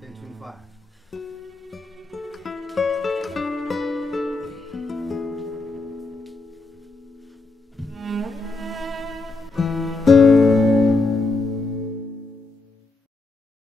Then 25.